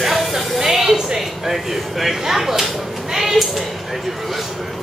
That was amazing. Thank you. Thank you. That was amazing. Thank you for listening.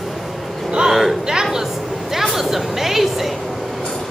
Oh, right. that was that was amazing.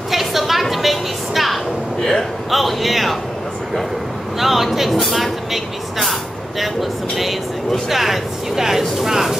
Takes a lot to make me stop. Yeah. Oh yeah. That's a good one. No, it takes a lot to make me stop. That was amazing. What's you guys, you guys rock.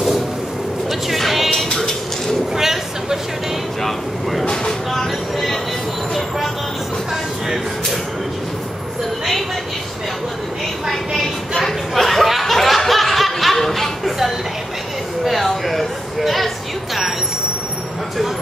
What's your name? Chris. Chris, and what's your name? Jonathan Ware.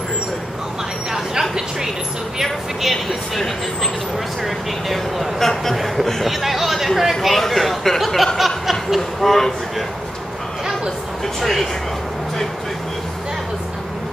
Oh my gosh, I'm Katrina. So if you ever forget it, you see me, just think of the worst hurricane there was. You're like, oh, the hurricane girl. Else again? Uh, that was Katrina, amazing. Uh, take, take this. That was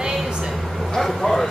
amazing. I have a card.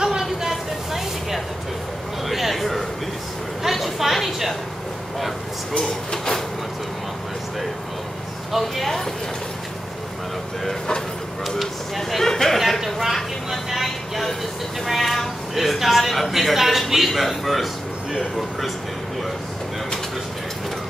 How long you guys been playing together? A Yes. year at least. How did you find each other? After school. Went to Montclair State. All of us Oh yeah? Met up there. The brothers. Y'all had you got the rocking one night. Y'all was just sitting around. Yeah, he just- started. I he think I started guess we met first Yeah. before Chris came, but then when Chris came, you know,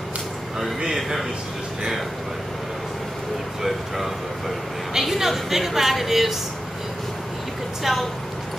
I mean, me and him used to just jam. Like, uh, he played the drums, I played the piano. And you know the thing about it is, you can tell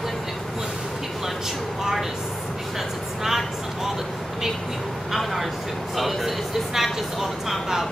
when when people are true artists because it's not some all the. I mean, we I'm an artist too, so Okay. it's, it's, it's not just all the time about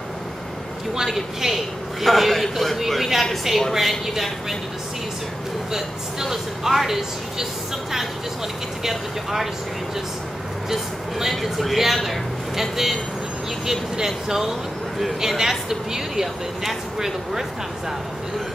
you want to get paid Right, because we, we have to it's pay rent. You got to render to Caesar, but still, as an artist, you just sometimes you just want to get together with your artistry and just just blend it together, and then you get into that zone. And that's the beauty of it, and that's where the worth comes out of it.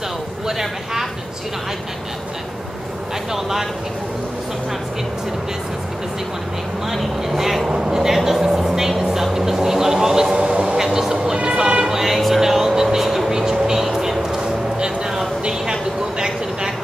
So whatever happens, you know, I, I, I, I know a lot of people who sometimes get into the business because they want to make money, and that and that doesn't sustain itself because we're going to always have disappointments all the way,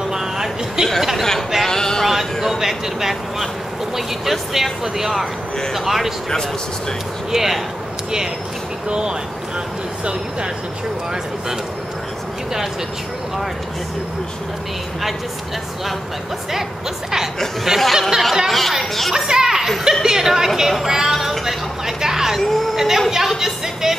to the back line. you got to go back in front, go back to the back of the line. But when you're just there for the art, the artistry, That's what sustains you. yeah, yeah, keep me going. Um, so you guys are true artists. the benefit, right? You guys are true artists. You, appreciate I mean, I just that's why I was like, what's that? What's that? I was like, what's that? you know, I came around, I was like, oh my god. And then when y'all just sit there,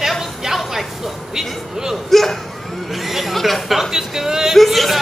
that was y'all was like, look, we just ugh. the funk is good. You know,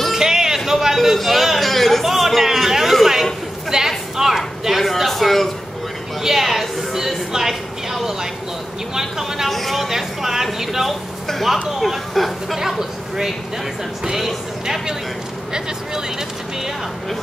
who cares? Nobody listens. Okay, this Come on is what now. we That do. was like, that's art. That's Play the art. ourselves before anybody Yes, else, you know? it's like y'all were like, look, you want to come on our road? That's fine. You don't walk on. But that was great. That was amazing. That really, that just really lifted me up. It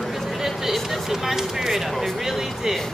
really lifted, it lifted my spirit up. It really did. It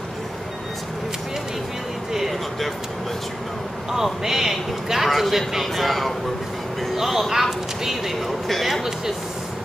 really, really did. We're gonna definitely let you know. Oh man, you got to let me know. out where we gonna be. Oh, I will be there. Okay. That was just,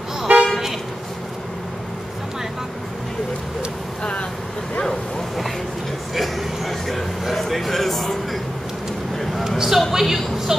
oh man. Somebody hungry for me. Uh, but Yes. So when you so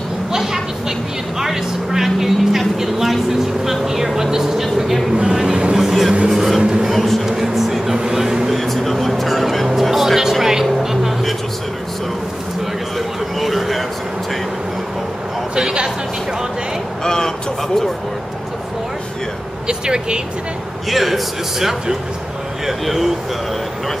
what happens when you're an artist around here? You have to get a license. You come here, or this is just for everybody? Well, Yeah, this is a promotion. NCAA. The NCAA tournament. Oh, that's right. Uh-huh. Digital Center. So, So I guess they uh, want to promoter has entertainment going all, all So day. you guys gonna be here all day um, till Up four. to four. till four? Yeah. Is there a game today? Yeah, it's, it's I several. Duke. Yeah, Duke, uh, North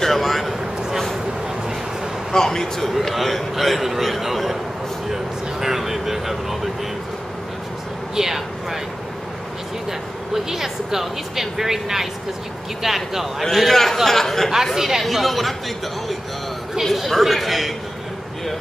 Carolina. Oh, me too. I, Yeah, I didn't even really yeah, know that. Yeah. They're having all their games at the convention center. Yeah, right. And you got well. He has to go. He's been very nice because you you gotta go. I know you gotta go. I see that You look. know what? I think the only uh, there was you- Burger King. Yeah.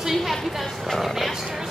So you have you guys your masters